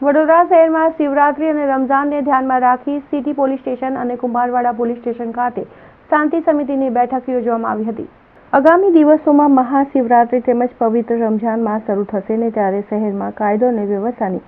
વડોદરા શહેરમાં શિવરાત્રી અને રમઝાનને ધ્યાનમાં રાખી સિટી પોલીસ સ્ટેશન અને કુંભારવાડા પોલીસ સ્ટેશન ખાતે શાંતિ સમિતિની બેઠક યોજવામાં આવી હતી. આગામી દિવસોમાં મહાશિવરાત્રી તેમજ પવિત્ર રમઝાન માસ શરૂ થશે ને ત્યારે શહેરમાં કાયદો અને વ્યવસ્થાની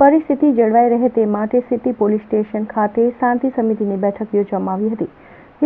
પરિસ્થિતિ જળવાઈ રહે તે માટે સિટી પોલીસ સ્ટેશન ખાતે શાંતિ સમિતિની બેઠક યોજવામાં આવી હતી.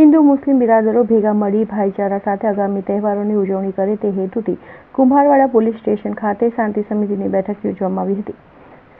હિન્દુ, મુસ્લિમ બિરાદરો ભેગા મળી ભાઈચારા સાથે આગામી તહેવારોની ઉજવણી કરે તે હેતુથી કુંભારવાડા પોલીસ સ્ટેશન ખાતે શાંતિ સમિતિની બેઠક યોજવામાં આવી હતી.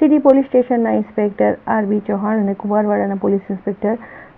સિટી પોલીસ સ્ટેશનના ઇન્સ્પેક્ટર આર બી ચૌહાણ અને કુંભારવાડાના પોલીસ ઇન્સ્પેક્ટર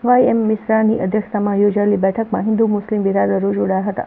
વાય એમ મિશ્રાની અધ્યક્ષતામાં યોજાયેલી બેઠકમાં હિન્દુ મુસ્લિમ બિરાદરો જોડાયા હતા.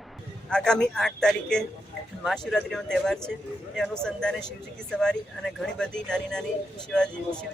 આગામી આઠ તારીખે મહાશિવરાત્રિનો તહેવાર છે. એ અનુસંધાને શિવજી કી સવારી અને ઘણી બધી નાની નાની શિવાજી, શિવ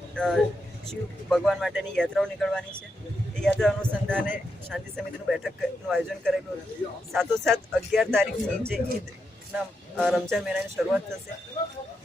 શિવ ભગવાન માટેની યાત્રાઓ નીકળવાની છે. એ યાત્રા અનુસંધાને શાંતિ સમિતિનું બેઠકનું આયોજન કરેલું હતું. સાથોસાથ અગિયાર તારીખની જે ઈદના અ, રમઝાન મહિનાની શરૂઆત થશે.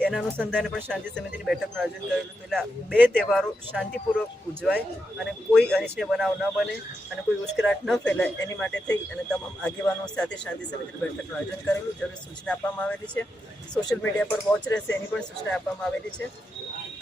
એના અનુસંધાને પણ શાંતિ સમિતિની બેઠકનું આયોજન કરેલું પહેલાં બે તહેવારો શાંતિપૂર્વક ઉજવાય અને કોઈ અનિચ્છનીય બનાવ ન બને અને કોઈ ઉશ્કેરાટ ન ફેલાય એની માટે થઈ અને તમામ આગેવાનો સાથે શાંતિ સમિતિની બેઠકનું આયોજન કરેલું. જેની સૂચના આપવામાં આવેલી છે. સોશિયલ મીડિયા પર વોચ રહેશે એની પણ સૂચના આપવામાં આવેલી છે.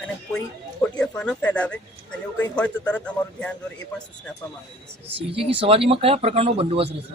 અને કોઈ ખોટી અફવા ન ફેલાવે અને એવું કંઈ હોય તો તરત અમારું ધ્યાન દોરે એ પણ સૂચના આપવામાં આવેલી છે. શિવજી કી સવારીમાં કયા પ્રકારનો બંદોબસ્ત રહેશે?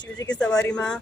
શિવજી કી સવારીમાં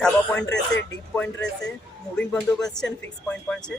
ધાબા પોઈન્ટ રહેશે ડીપ પોઈન્ટ રહેશે મૂવિંગ બંદોબસ્ત છે અને ફિક્સ પોઈન્ટ પણ છે.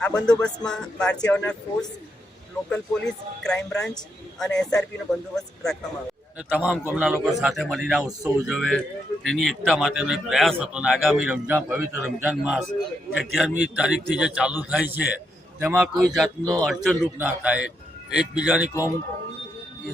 આ બંદોબસ્તમાં બહારથી આવનાર force local police crime branch અને એસઆરપીનો બંદોબસ્ત રાખવામાં આવે. તમામ કોમના લોકો સાથે મળીને આ ઉત્સવ ઉજવે. તેની એકતા માટેનો પ્રયાસ હતો અને આગામી રમજાન પવિત્ર રમઝાન માસ અગિયારમી તારીખથી જે ચાલુ થાય છે તેમાં કોઈ જાતનો અડચણરૂપ ના થાય. એકબીજાની કોમ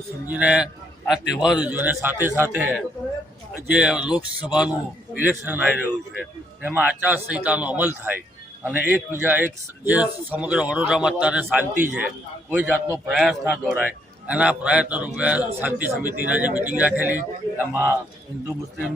સમજીને આ તહેવાર ઉજવે સાથે સાથે જે લોકસભાનું ઇલેક્શન આવી રહ્યું છે, તેમાં આચારસંહિતાનો અમલ થાય અને એકબીજા એક જે સમગ્ર વડોદરામાં અત્યારે શાંતિ છે, કોઈ જાતનો પ્રયાસ ના દોરાય. એના પ્રયત્ન રૂપે શાંતિ સમિતિના જે મિટિંગ રાખેલી, એમાં હિન્દુ, મુસ્લિમ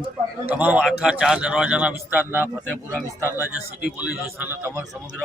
તમામ આખા ચાર દરવાજાના વિસ્તારના, ફતેપુરા વિસ્તારના જે સિટી પોલીસ વિસ્તારના તમામ સમગ્ર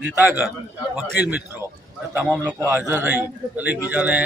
નેતાગણ, વકીલ મિત્રો તમામ લોકો હાજર રહી અને એકબીજાને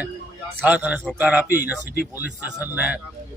સાથ અને સહકાર આપી અને સિટી પોલીસ સ્ટેશનને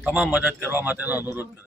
તમામ મદદ કરવા માટેનો અનુરોધ કર્યો.